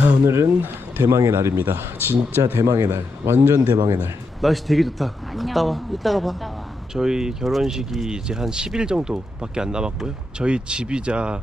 아, 오늘은 대망의 날입니다. 진짜 대망의 날. 완전 대망의 날. 날씨 되게 좋다. 갔다 와. 이따가 봐. 갔다 와. 저희 결혼식이 이제 한 10일 정도밖에 안 남았고요. 저희 집이자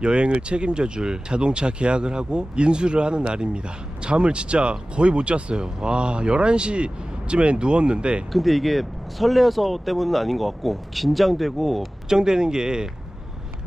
여행을 책임져 줄 자동차 계약을 하고 인수를 하는 날입니다. 잠을 진짜 거의 못 잤어요. 와, 11시 쯤에 누웠는데 근데 이게 설레서 때문은 아닌 것 같고 긴장되고 걱정되는 게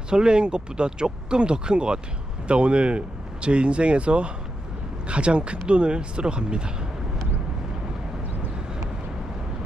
설레는 것보다 조금 더 큰 것 같아요. 일단 오늘 제 인생에서 가장 큰 돈을 쓰러 갑니다.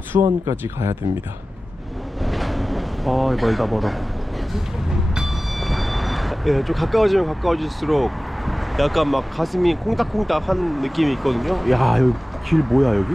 수원까지 가야 됩니다. 아, 멀다 멀어. 예, 좀 가까워지면 가까워질수록 약간 막 가슴이 콩닥콩닥 한 느낌이 있거든요. 야, 여기 길 뭐야 여기?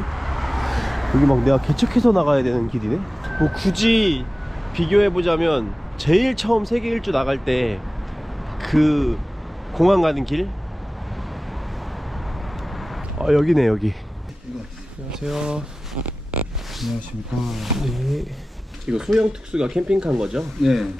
여기 막 내가 개척해서 나가야 되는 길이네. 뭐 굳이 비교해 보자면 제일 처음 세계 일주 나갈 때 그 공항 가는 길. 아 여기네 여기. 안녕하세요. 안녕하십니까. 네. 이거 소형 특수가 캠핑카인 거죠? 네.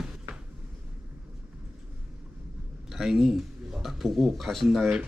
다행히 딱 보고 가신 날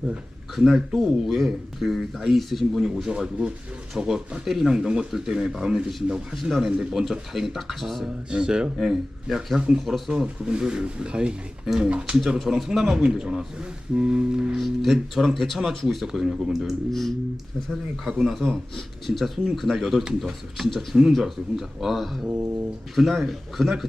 네. 그날 또 오후에 그 나이 있으신 분이 오셔가지고 저거 배터리랑 이런 것들 때문에 마음에 드신다고 하신다 그랬는데 먼저 다행히 딱 하셨어요. 아, 진짜요? 예. 네. 내가 계약금 걸었어 그분들. 다행이네. 예. 진짜로 저랑 상담하고 있는데 전화 왔어요. 음. 대, 저랑 대차 맞추고 있었거든요 그분들. 음. 사장이 가고 나서 진짜 손님 그날 8팀 더 왔어요. 진짜 죽는 줄 알았어요 혼자. 와. 오. 그날 그날 그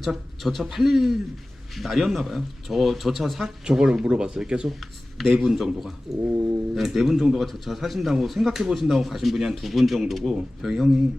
차 저 차 팔릴 날이었나 봐요. 저 저 차 사 저거를 물어봤어요, 계속? 네 분 정도가. 오. 네, 네 분 정도가 저 차 사신다고 생각해 보신다고 가신 분이 한 두 분 정도고 저희 형이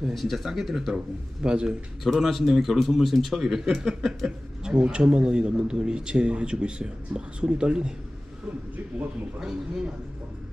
네. 진짜 싸게 드렸더라고. 맞아요. 결혼하신다면 결혼 선물 셈쳐 이래. 지금 5천만 원이 넘는 돈을 이체해주고 있어요. 막 손이 떨리네. 그럼 뭐지? 뭐가 더 높아?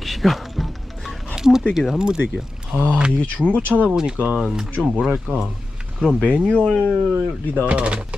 키가 한무대기네 한무대기야. 아 이게 중고차다 보니까 좀 뭐랄까 그런 매뉴얼이나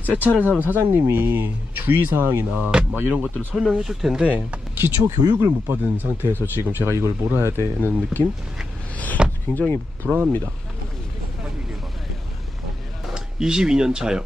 새 차를 사면 사장님이 주의사항이나 막 이런 것들을 설명해 줄 텐데 기초 교육을 못 받은 상태에서 지금 제가 이걸 몰아야 되는 느낌? 굉장히 불안합니다. 22년 차요.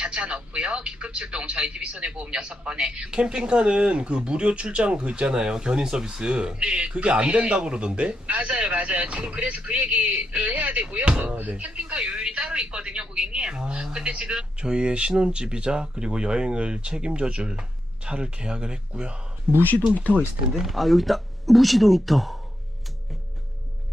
자차 넣고요. 기급 출동 저희 DB 손해보험 6번에 캠핑카는 그 무료 출장 그 있잖아요. 견인 서비스. 네, 그게 안 그게- 된다고 그러던데? 맞아요, 맞아요. 지금 그래서 그 얘기를 해야 되고요. 아, 네. 캠핑카 요율이 따로 있거든요, 고객님. 아. 근데 지금 저희의 신혼집이자 그리고 여행을 책임져 줄 차를 계약을 했고요. 무시동 히터가 있을 텐데. 아, 여기 있다. 무시동 히터.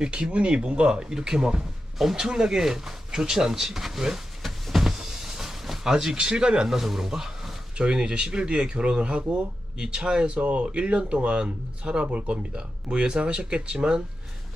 이 기분이 뭔가 이렇게 막 엄청나게 좋진 않지? 왜? 아직 실감이 안 나서 그런가? 저희는 이제 10일 뒤에 결혼을 하고 이 차에서 1년 동안 살아볼 겁니다. 뭐 예상하셨겠지만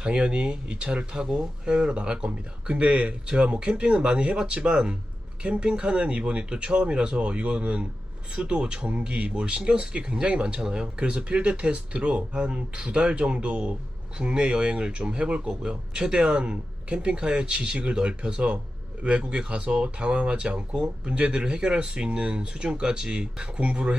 당연히 이 차를 타고 해외로 나갈 겁니다. 근데 제가 뭐 캠핑은 많이 해봤지만 캠핑카는 이번이 또 처음이라서 이거는 수도, 전기, 뭘 신경 쓸 게 굉장히 많잖아요. 그래서 필드 테스트로 한 두 달 정도 국내 여행을 좀 해볼 거고요. 최대한 캠핑카의 지식을 넓혀서 외국에 가서 당황하지 않고 문제들을 해결할 수 있는 수준까지 공부를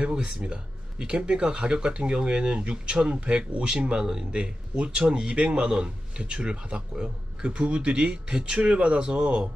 해보겠습니다. 이 캠핑카 가격 같은 경우에는 6,150만 원인데 5,200만 원 대출을 받았고요. 그 부부들이 대출을 받아서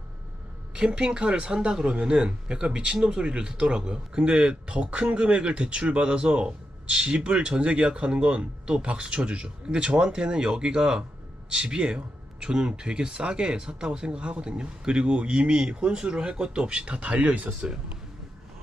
캠핑카를 산다 그러면은 약간 미친놈 소리를 듣더라고요. 근데 더 큰 금액을 대출 받아서 집을 전세 계약하는 건 또 박수 쳐주죠. 근데 저한테는 여기가 집이에요. 저는 되게 싸게 샀다고 생각하거든요. 그리고 이미 혼수를 할 것도 없이 다 달려 있었어요.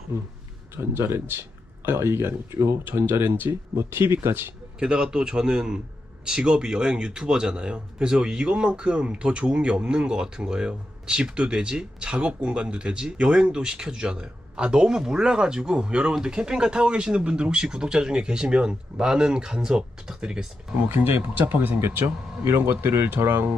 응, 전자레인지. 아, 이게 아니고, 요 전자레인지, 뭐, TV까지. 게다가 또 저는 직업이 여행 유튜버잖아요. 그래서 이것만큼 더 좋은 게 없는 것 같은 거예요. 집도 되지, 작업 공간도 되지, 여행도 시켜주잖아요. 아, 너무 몰라가지고, 여러분들 캠핑카 타고 계시는 분들 혹시 구독자 중에 계시면 많은 간섭 부탁드리겠습니다. 뭐 굉장히 복잡하게 생겼죠? 이런 것들을 저랑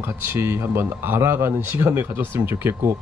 같이 한번 알아가는 시간을 가졌으면 좋겠고,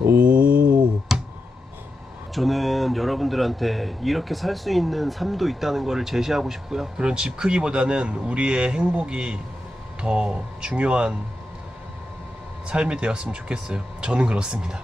오. 저는 여러분들한테 이렇게 살 수 있는 삶도 있다는 것을 제시하고 싶고요. 그런 집 크기보다는 우리의 행복이 더 중요한 삶이 되었으면 좋겠어요. 저는 그렇습니다.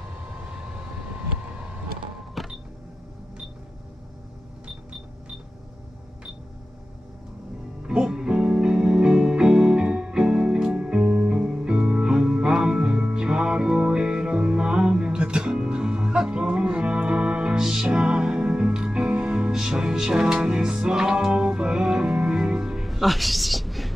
아씨.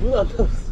문 안 닫았어.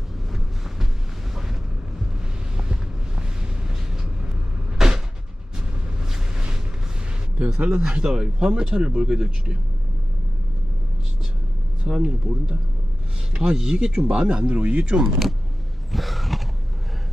살다 살다가 화물차를 몰게 될 줄이야. 진짜. 사람 일을 모른다? 아 이게 좀 마음에 안 들어. 이게 좀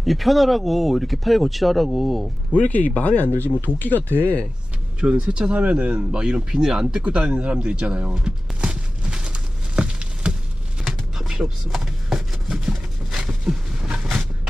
이 편하라고 이렇게 팔 거칠하라고. 왜 이렇게 이 마음에 안 들지? 뭐 도끼 같아. 저는 새 차 사면은 막 이런 비닐 안 뜯고 다니는 사람들 있잖아요. 다 필요 없어.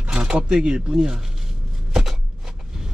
다 껍데기일 뿐이야.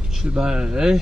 출발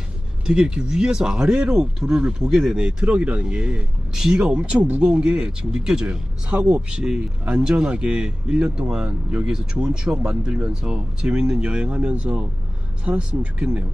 되게 이렇게 위에서 아래로 도로를 보게 되네 트럭이라는 게 뒤가 엄청 무거운 게 지금 느껴져요 사고 없이 안전하게 1년 동안 여기에서 좋은 추억 만들면서 재밌는 여행하면서 살았으면 좋겠네요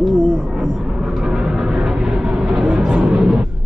오오오.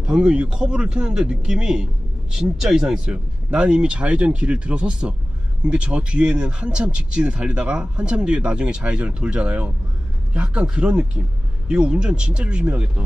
방금 이 커브를 트는데 느낌이 진짜 이상했어요. 난 이미 좌회전 길을 들어섰어. 근데 저 뒤에는 한참 직진을 달리다가 한참 뒤에 나중에 좌회전을 돌잖아요. 약간 그런 느낌. 이거 운전 진짜 조심해야겠다.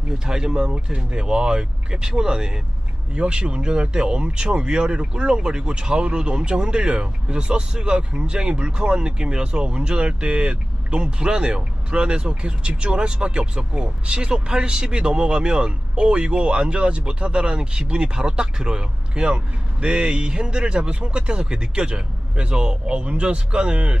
이게 하는 호텔인데 와 꽤 피곤하네. 이 확실히 운전할 때 엄청 위아래로 꿀렁거리고 좌우로도 엄청 흔들려요. 그래서 서스가 굉장히 물컹한 느낌이라서 운전할 때 너무 불안해요. 불안해서 계속 집중을 할 수밖에 없었고 시속 80이 넘어가면 어 이거 안전하지 못하다라는 기분이 바로 딱 들어요. 그냥 내 이 핸들을 잡은 손끝에서 그게 느껴져요. 그래서 어, 운전 습관을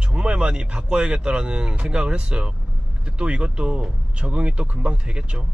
정말 많이 바꿔야겠다라는 생각을 했어요. 근데 또 이것도 적응이 또 금방 되겠죠.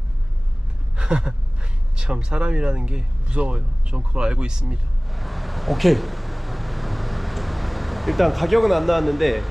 참 사람이라는 게 무서워요. 전 그걸 알고 있습니다. 오케이. 일단 가격은 안 나왔는데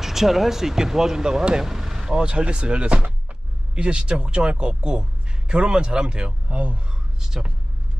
주차를 할 수 있게 도와준다고 하네요. 어, 잘 됐어, 잘 됐어. 이제 진짜 걱정할 거 없고 결혼만 잘하면 돼요. 아우, 진짜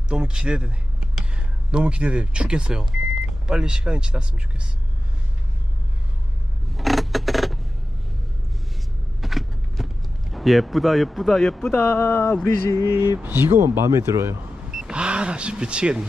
너무 기대되네. 너무 기대돼. 죽겠어요. 빨리 시간이 지났으면 좋겠어. 예쁘다 예쁘다 예쁘다 우리 집 이거만 마음에 들어요 아나 미치겠네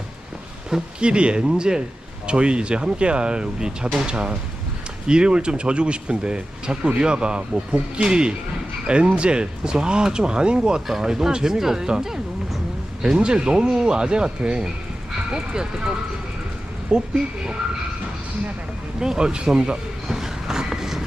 복길이 엔젤 저희 이제 함께할 우리 자동차 이름을 좀 져주고 싶은데 자꾸 리아가 뭐 복길이 엔젤 그래서 아 좀 아닌 것 같다 아니, 너무 재미가 없다 엔젤 너무 좋은. 엔젤 너무 아재 같아 뽀삐 어때 뽀삐? 뽀삐? 네. 어 죄송합니다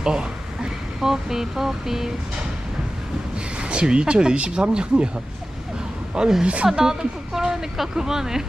어 뽀삐 뽀삐. 지금 2023년이야 아니 무슨 아 나도 부끄러우니까 그만해.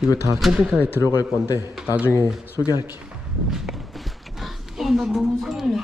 이거 다 캠핑카에 들어갈 건데 나중에 소개할게. 어, 나 너무 설레.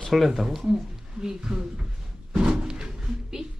설렌다고? 어, 우리 그 뽀삐?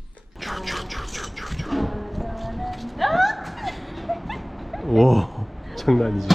와 장난이지.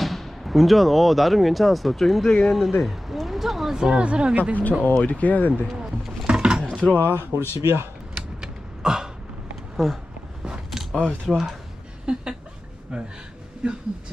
운전 어 나름 괜찮았어. 좀 힘들긴 했는데. 엄청 어, 아슬아슬하게 딱 됐네. 어 이렇게 해야 된대. 들어와 우리 집이야. 아, 어. 아 들어와. 네.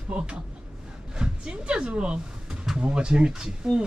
좋아. 진짜 좋아. 뭔가 재밌지. 어.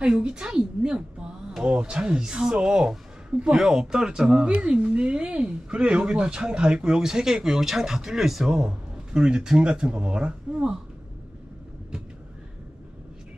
아 여기 창이 있네 오빠. 어 창이 있어. 오빠 얘가 없다 그랬잖아. 여기도 있네. 그래 여기도. 창 다 있고 여기 세 개 있고 여기 창 다 뚫려 있어. 그리고 이제 등 같은 거 먹어라. 우와.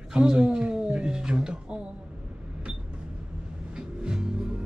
감성 오. 있게 이, 이 정도? 어.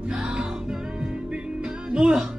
뭐야?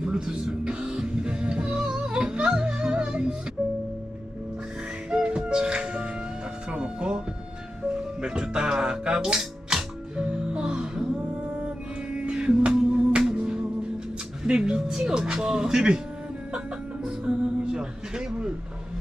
블루투스. 맥주 딱 까고 내 미치가 오빠. TV. 자, 테이블.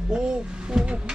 오, 오,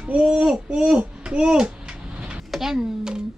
오, 오, 오. 짠.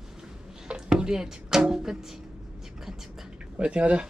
우리의 축하, 그치? 축하, 축하. 파이팅 하자.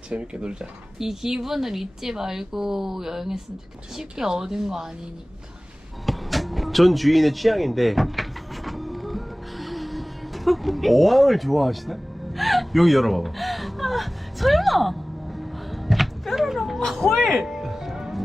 재밌게 놀자. 이 기분을 잊지 말고 여행했으면 좋겠다. 쉽게 얻은 거 아니니까. 전 주인의 취향인데 어항을 좋아하시나? 여기 열어봐봐. 설마! 뾰로롱 홀!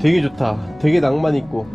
되게 좋다. 되게 낭만 있고